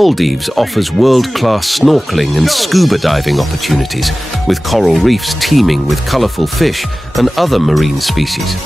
Maldives offers world-class snorkeling and scuba diving opportunities, with coral reefs teeming with colourful fish and other marine species.